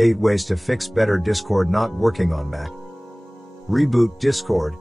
8 Ways to Fix Better Discord Not Working on Mac. Reboot Discord.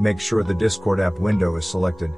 Make sure the Discord app window is selected.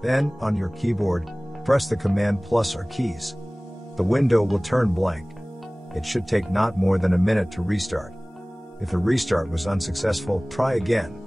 Then, on your keyboard, press the Command plus R keys. The window will turn blank. It should take not more than a minute to restart. If the restart was unsuccessful, try again.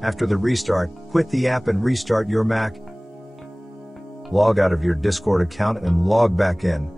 After the restart, quit the app and restart your Mac. Log out of your Discord account and log back in.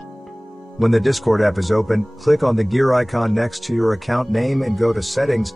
When the Discord app is open, click on the gear icon next to your account name and go to Settings.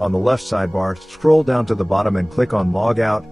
On the left sidebar, scroll down to the bottom and click on Log Out.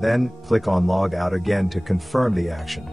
Then, click on Log Out again to confirm the action.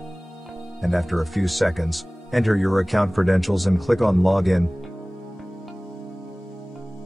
And after a few seconds, enter your account credentials and click on Login.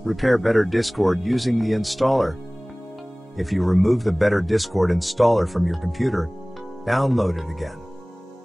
Repair Better Discord using the installer. If you remove the Better Discord installer from your computer, download it again.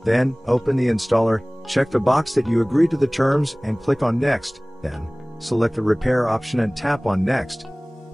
Then, open the installer, check the box that you agree to the terms and click on Next. Then, select the Repair option and tap on Next.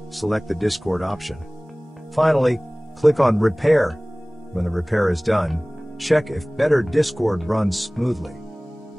Select the Discord option. Finally, click on Repair. When the repair is done, check if Better Discord runs smoothly.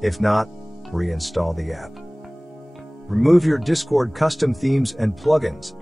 If not, reinstall the app. Remove your Discord custom themes and plugins.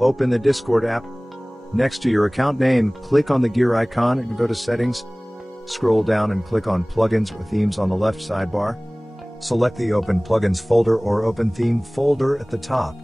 Open the Discord app. Next to your account name, click on the gear icon and go to Settings. Scroll down and click on Plugins or Themes on the left sidebar. Select the Open Plugins folder or Open Theme folder at the top.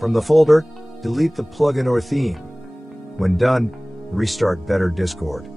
From the folder, delete the plugin or theme. When done, restart Better Discord.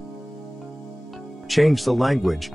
Change the language.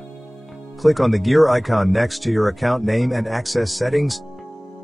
Click on the gear icon next to your account name and access settings.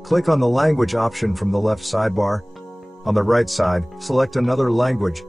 Click on the language option from the left sidebar. On the right side, select another language.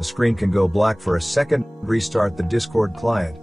The screen can go black for a second, restart the Discord client.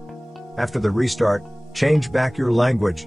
After the restart, change back your language.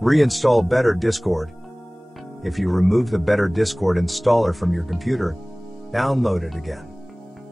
Reinstall Better Discord. If you remove the Better Discord installer from your computer, download it again.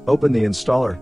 Open the installer.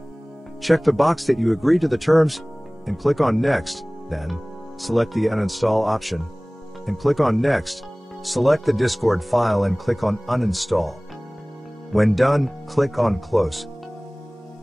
Check the box that you agree to the terms, and click on Next, then, select the Uninstall option, and click on Next. Select the Discord file and click on Uninstall. When done, click on Close.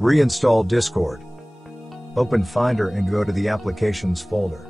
Reinstall Discord. Open Finder and go to the Applications folder.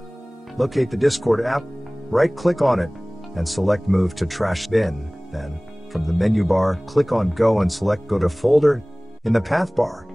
Locate the Discord app, right-click on it, and select Move to Trash Bin. Then, from the menu bar, click on Go and select Go to Folder. In the path bar,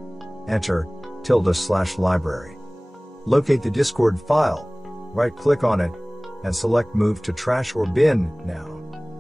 enter tilde slash library. Locate the Discord file, right-click on it, and select Move to Trash or Bin now.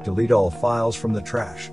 Delete all files from the trash.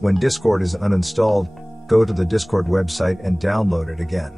When Discord is uninstalled, go to the Discord website and download it again.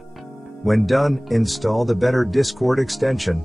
When done, install the Better Discord extension.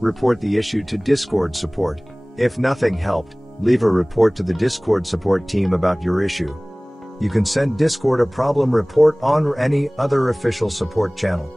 Report the issue to Discord support. If nothing helped, leave a report to the Discord support team about your issue. You can send Discord a problem report on or any other official support channel.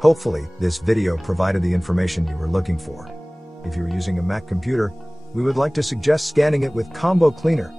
Hopefully, this video provided the information you were looking for. If you're using a Mac computer, we would like to suggest scanning it with Combo Cleaner.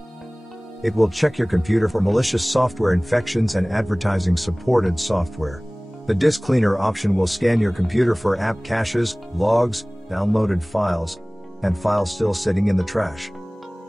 It will check your computer for malicious software infections and advertising supported software. The Disk Cleaner option will scan your computer for app caches, logs, downloaded files, and files still sitting in the trash.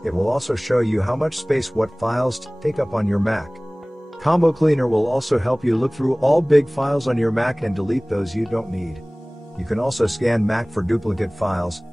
It will also show you how much space what files take up on your Mac. Combo Cleaner will also help you look through all big files on your Mac and delete those you don't need. You can also scan Mac for duplicate files.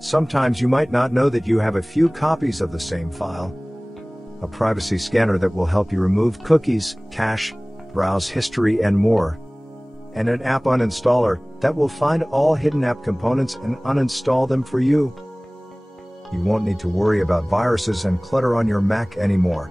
Sometimes you might not know that you have a few copies of the same file. A privacy scanner that will help you remove cookies, cache, browse history and more. And an app uninstaller that will find all hidden app components and uninstall them for you. You won't need to worry about viruses and clutter on your Mac anymore.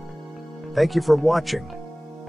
Thank you for watching.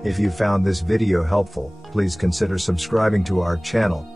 If you found this video helpful, please consider subscribing to our channel